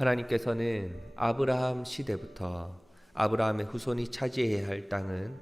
하나님께서는 아브라함 시대부터 아브라함의 후손이 차지해야 할 땅은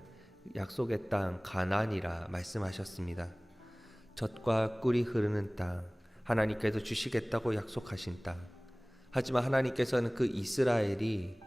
약속의 땅 가나안이라 말씀하셨습니다. 젖과 꿀이 흐르는 땅, 하나님께서 주시겠다고 약속하신 땅. 하지만 하나님께서는 그 이스라엘이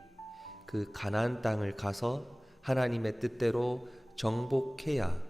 그 가나안 땅을 가서 하나님의 뜻대로 정복해야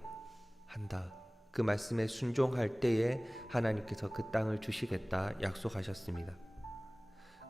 한다. 그 말씀에 순종할 때에 하나님께서 그 땅을 주시겠다 약속하셨습니다.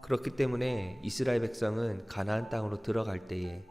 그렇기 때문에 이스라엘 백성은 가나안 땅으로 들어갈 때에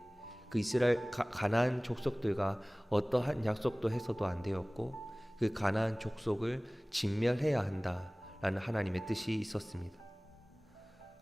그 이스라엘 가, 가나안 족속들과 어떠한 약속도 해서도 안 되었고 그 가나안 족속을 진멸해야 한다라는 하나님의 뜻이 있었습니다.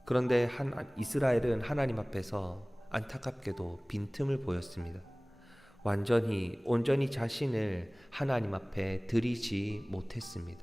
그런데 한, 이스라엘은 하나님 앞에서 안타깝게도 빈틈을 보였습니다. 완전히 온전히 자신을 하나님 앞에 드리지 못했습니다.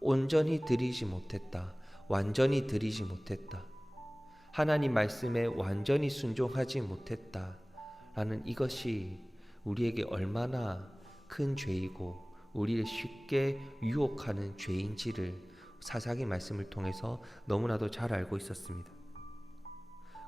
온전히 드리지 못했다. 완전히 드리지 못했다. 하나님 말씀에 완전히 순종하지 못했다. 라는 이것이 우리에게 얼마나 큰 죄이고 우리를 쉽게 유혹하는 죄인지를 사사기 말씀을 통해서 너무나도 잘 알고 있었습니다.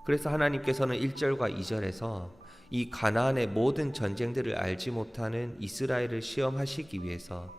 그래서 하나님께서는 1절과 2절에서 이 가나안의 모든 전쟁들을 알지 못하는 이스라엘을 시험하시기 위해서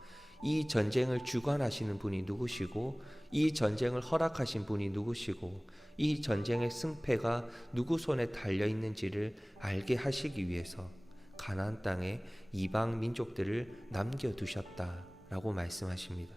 이 전쟁을 주관하시는 분이 누구시고 이 전쟁을 허락하신 분이 누구시고 이 전쟁의 승패가 누구 손에 달려 있는지를 알게 하시기 위해서 가나안 땅에 이방 민족들을 남겨 두셨다라고 말씀하십니다.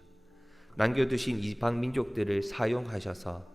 남겨 두신 이방 민족들을 사용하셔서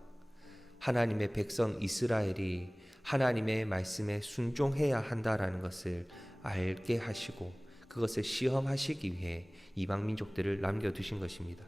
하나님의 백성 이스라엘이 하나님의 말씀에 순종해야 한다라는 것을 알게 하시고 그것을 시험하시기 위해 이방 민족들을 남겨 두신 것입니다.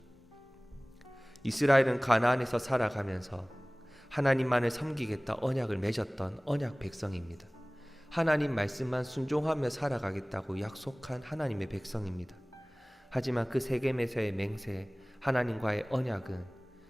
이스라엘은 가나안에서 살아가면서 하나님만을 섬기겠다 언약을 맺었던 언약 백성입니다. 하나님 말씀만 순종하며 살아가겠다고 약속한 하나님의 백성입니다. 하지만 그 세겜에서의 맹세, 하나님과의 언약은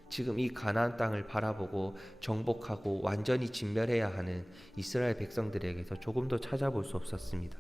지금 이 가나안 땅을 바라보고 정복하고 완전히 진멸해야 하는 이스라엘 백성들에게서 조금도 찾아볼 수 없었습니다.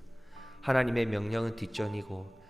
하나님의 명령은 뒷전이고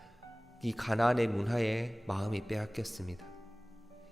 이 가나안의 문화에 마음이 빼앗겼습니다.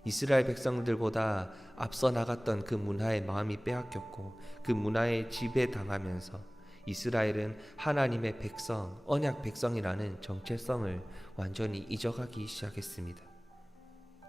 이스라엘 백성들보다 앞서 나갔던 그 문화의 마음이 빼앗겼고 그 문화에 지배당하면서 이스라엘은 하나님의 백성, 언약 백성이라는 정체성을 완전히 잊어가기 시작했습니다.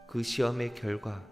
그 시험의 결과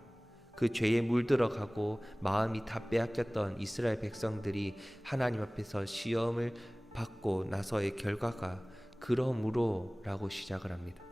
그 죄에 물들어가고 마음이 다 빼앗겼던 이스라엘 백성들이 하나님 앞에서 시험을 받고 나서의 결과가 그러므로라고 시작을 합니다.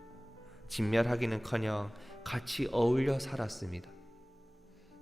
진멸하기는커녕 같이 어울려 살았습니다.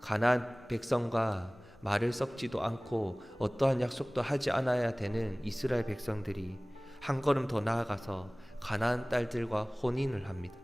가난 백성과 말을 섞지도 않고 어떠한 약속도 하지 않아야 되는 이스라엘 백성들이 한 걸음 더 나아가서 가나안 딸들과 혼인을 합니다.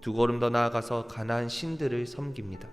두 걸음 더 나아가서 가나안 신들을 섬깁니다.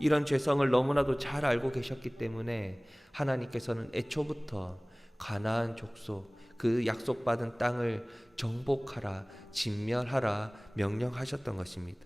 이런 죄성을 너무나도 잘 알고 계셨기 때문에 하나님께서는 애초부터 가나안 족속 그 약속받은 땅을 정복하라 진멸하라 명령하셨던 것입니다.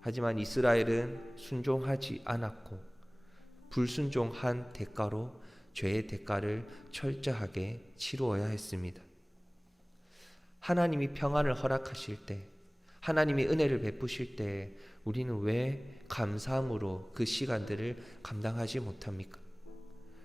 하지만 이스라엘은 순종하지 않았고 불순종한 대가로 죄의 대가를 철저하게 치루어야 했습니다. 하나님이 평안을 허락하실 때, 하나님이 은혜를 베푸실 때 우리는 왜 감사함으로 그 시간들을 감당하지 못합니까?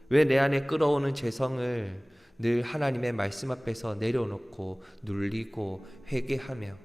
왜 내 안에 끌어오는 죄성을 늘 하나님의 말씀 앞에서 내려놓고 눌리고 회개하며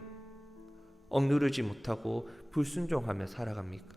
억누르지 못하고 불순종하며 살아갑니까?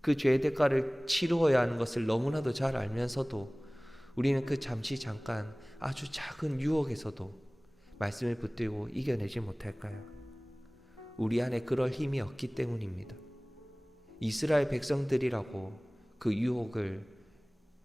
그 죄의 대가를 치루어야 하는 것을 너무나도 잘 알면서도 우리는 그 잠시 잠깐 아주 작은 유혹에서도 말씀을 붙들고 이겨내지 못할까요? 우리 안에 그럴 힘이 없기 때문입니다. 이스라엘 백성들이라고 그 유혹을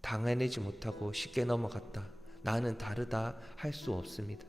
당해내지 못하고 쉽게 넘어갔다. 나는 다르다 할 수 없습니다.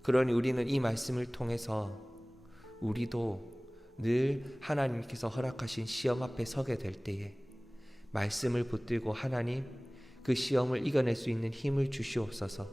그러니 우리는 이 말씀을 통해서 우리도 늘 하나님께서 허락하신 시험 앞에 서게 될 때에 말씀을 붙들고 하나님 그 시험을 이겨낼 수 있는 힘을 주시옵소서.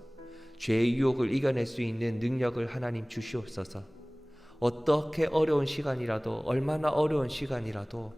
죄의 유혹을 이겨낼 수 있는 능력을 하나님 주시옵소서. 어떻게 어려운 시간이라도 얼마나 어려운 시간이라도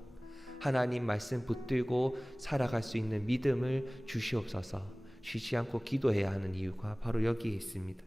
하나님 말씀 붙들고 살아갈 수 있는 믿음을 주시옵소서. 쉬지 않고 기도해야 하는 이유가 바로 여기에 있습니다.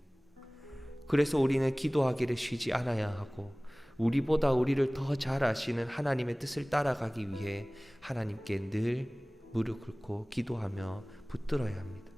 그래서 우리는 기도하기를 쉬지 않아야 하고 우리보다 우리를 더 잘 아시는 하나님의 뜻을 따라가기 위해 하나님께 늘 무릎 꿇고 기도하며 붙들어야 합니다.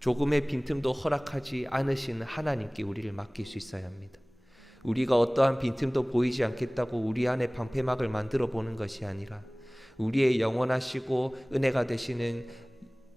조금의 빈틈도 허락하지 않으시는 하나님께 우리를 맡길 수 있어야 합니다. 우리가 어떠한 빈틈도 보이지 않겠다고 우리 안에 방패막을 만들어 보는 것이 아니라 우리의 영원하시고 은혜가 되시는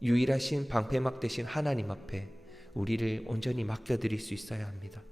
유일하신 방패막 되신 하나님 앞에 우리를 온전히 맡겨드릴 수 있어야 합니다.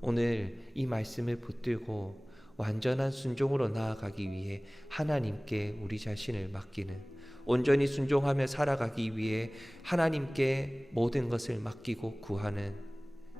오늘 이 말씀을 붙들고 완전한 순종으로 나아가기 위해 하나님께 우리 자신을 맡기는 온전히 순종하며 살아가기 위해 하나님께 모든 것을 맡기고 구하는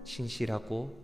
신실하고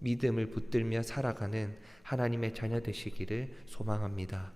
믿음을 붙들며 살아가는 하나님의 자녀 되시기를 소망합니다.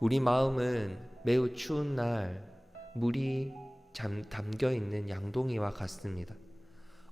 우리 마음은 매우 추운 날 물이 잠, 담겨 있는 양동이와 같습니다.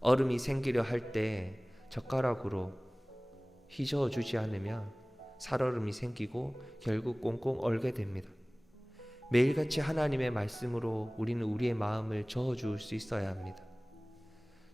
얼음이 생기려 할 때 젓가락으로 휘저어 주지 않으면 살얼음이 생기고 결국 꽁꽁 얼게 됩니다. 매일같이 하나님의 말씀으로 우리는 우리의 마음을 저어 줄수 있어야 합니다.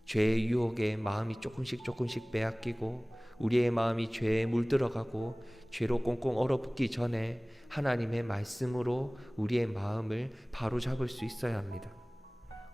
죄의 유혹에 마음이 조금씩 조금씩 빼앗기고 우리의 마음이 죄에 물들어가고 죄로 꽁꽁 얼어붙기 전에 하나님의 말씀으로 우리의 마음을 바로잡을 수 있어야 합니다.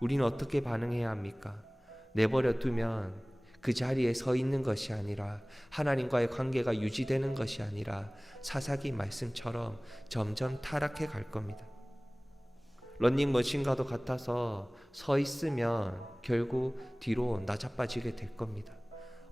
우리는 어떻게 반응해야 합니까? 내버려 두면 그 자리에 서 있는 것이 아니라 하나님과의 관계가 유지되는 것이 아니라 사사기 말씀처럼 점점 타락해 갈 겁니다. 런닝머신과도 같아서 서 있으면 결국 뒤로 나자빠지게 될 겁니다.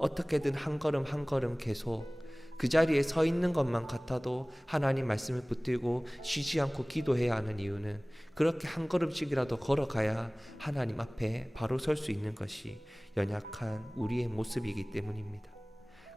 어떻게든 한 걸음 한 걸음 계속 그 자리에 서 있는 것만 같아도 하나님 말씀을 붙들고 쉬지 않고 기도해야 하는 이유는 그렇게 한 걸음씩이라도 걸어가야 하나님 앞에 바로 설 수 있는 것이 연약한 우리의 모습이기 때문입니다.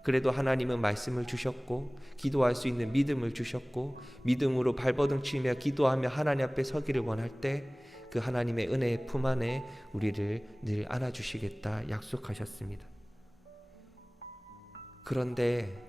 그래도 하나님은 말씀을 주셨고 기도할 수 있는 믿음을 주셨고 믿음으로 발버둥 치며 기도하며 하나님 앞에 서기를 원할 때 그 하나님의 은혜의 품 안에 우리를 늘 안아 주시겠다 약속하셨습니다. 그런데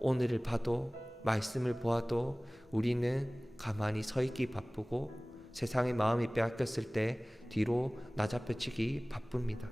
오늘을 봐도 말씀을 보아도 우리는 가만히 서 있기 바쁘고 세상의 마음이 빼앗겼을 때 뒤로 나잡혀치기 바쁩니다.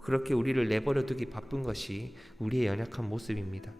그렇게 우리를 내버려 두기 바쁜 것이 우리의 연약한 모습입니다.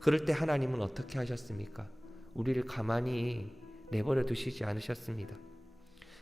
그럴 때 하나님은 어떻게 하셨습니까? 우리를 가만히 내버려 두시지 않으셨습니다.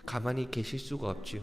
가만히 계실 수가 없지요.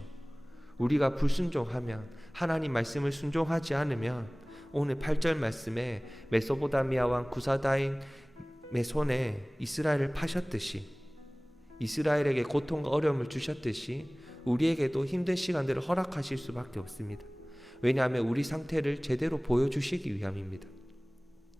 우리가 불순종하면 하나님 말씀을 순종하지 않으면 오늘 8절 말씀에 메소보다미아 왕 구사다임의 손에 이스라엘을 파셨듯이 이스라엘에게 고통과 어려움을 주셨듯이 우리에게도 힘든 시간들을 허락하실 수밖에 없습니다. 왜냐하면 우리 상태를 제대로 보여주시기 위함입니다.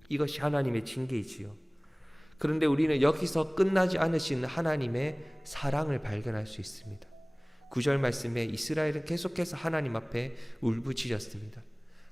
이것이 하나님의 징계이지요. 그런데 우리는 여기서 끝나지 않으시는 하나님의 사랑을 발견할 수 있습니다. 9절 말씀에 이스라엘은 계속해서 하나님 앞에 울부짖었습니다.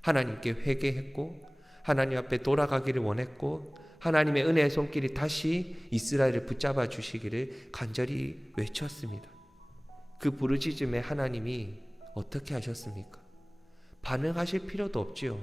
하나님께 회개했고 하나님 앞에 돌아가기를 원했고 하나님의 은혜의 손길이 다시 이스라엘을 붙잡아 주시기를 간절히 외쳤습니다. 그 부르짖음에 하나님이 어떻게 하셨습니까? 반응하실 필요도 없지요.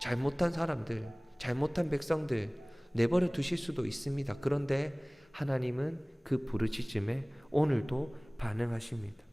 잘못한 사람들, 잘못한 백성들 내버려 두실 수도 있습니다. 그런데 하나님은 그 부르짖음에 오늘도 반응하십니다.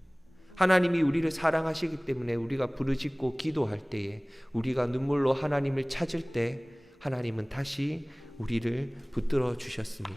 하나님이 우리를 사랑하시기 때문에 우리가 부르짖고 기도할 때에 우리가 눈물로 하나님을 찾을 때 하나님은 다시 우리를 붙들어 주셨습니다.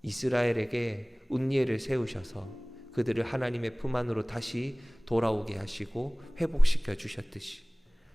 이스라엘에게 운니엘을 세우셔서 그들을 하나님의 품 안으로 다시 돌아오게 하시고 회복시켜 주셨듯이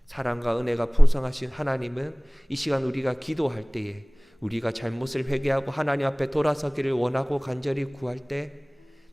사랑과 은혜가 풍성하신 하나님은 이 시간 우리가 기도할 때에 우리가 잘못을 회개하고 하나님 앞에 돌아서기를 원하고 간절히 구할 때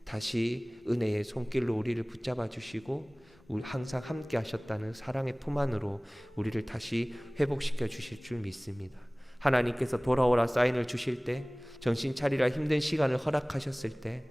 다시 은혜의 손길로 우리를 붙잡아 주시고 항상 함께 하셨다는 사랑의 품 안으로 우리를 다시 회복시켜 주실 줄 믿습니다. 하나님께서 돌아오라 사인을 주실 때 정신 차리라 힘든 시간을 허락하셨을 때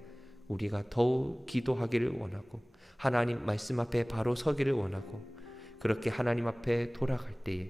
우리가 더욱 기도하기를 원하고 하나님 말씀 앞에 바로 서기를 원하고 그렇게 하나님 앞에 돌아갈 때에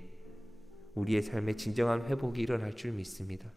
우리의 삶에 진정한 회복이 일어날 줄 믿습니다.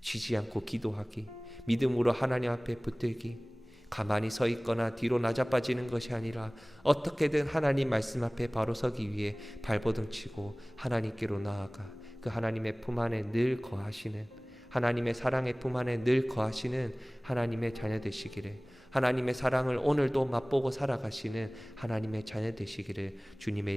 쉬지 않고 기도하기, 믿음으로 하나님 앞에 붙들기, 가만히 서 있거나 뒤로 나자빠지는 것이 아니라 어떻게든 하나님 말씀 앞에 바로 서기 위해 발버둥 치고 하나님께로 나아가 그 하나님의 품 안에 늘 거하시는 하나님의 사랑의 품 안에 늘 거하시는 하나님의 자녀 되시기를 하나님의 사랑을 오늘도 맛보고 살아가시는 하나님의 자녀 되시기를 주님의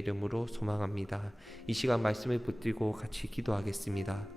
이름으로 소망합니다. 이 시간 말씀을 붙들고 같이 기도하겠습니다.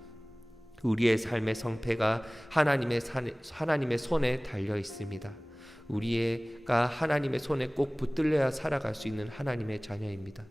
우리의 삶의 성패가 하나님의 산- 하나님의 손에 달려 있습니다. 우리가 하나님의 손에 꼭 붙들려야 살아갈 수 있는 하나님의 자녀입니다.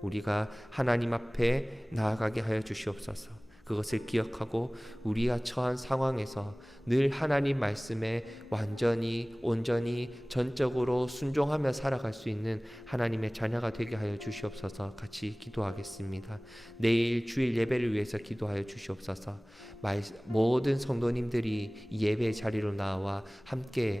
우리가 하나님 앞에 나아가게 하여 주시옵소서. 그것을 기억하고 우리가 처한 상황에서 늘 하나님 말씀에 완전히 온전히 전적으로 순종하며 살아갈 수 있는 하나님의 자녀가 되게 하여 주시옵소서. 같이 기도하겠습니다. 내일 주일 예배를 위해서 기도하여 주시옵소서. 말- 모든 성도님들이 이 예배 자리로 나와 함께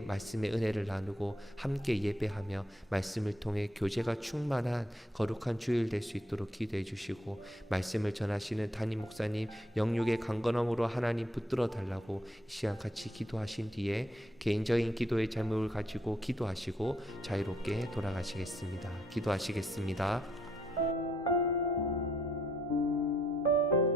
말씀의 은혜를 나누고 함께 예배하며 말씀을 통해 교제가 충만한 거룩한 주일 될 수 있도록 기도해 주시고 말씀을 전하시는 담임 목사님 영육의 강건함으로 하나님 붙들어 달라고 이 시간 같이 기도하신 뒤에 개인적인 기도의 제목을 가지고 기도하시고 자유롭게 돌아가시겠습니다. 기도하시겠습니다.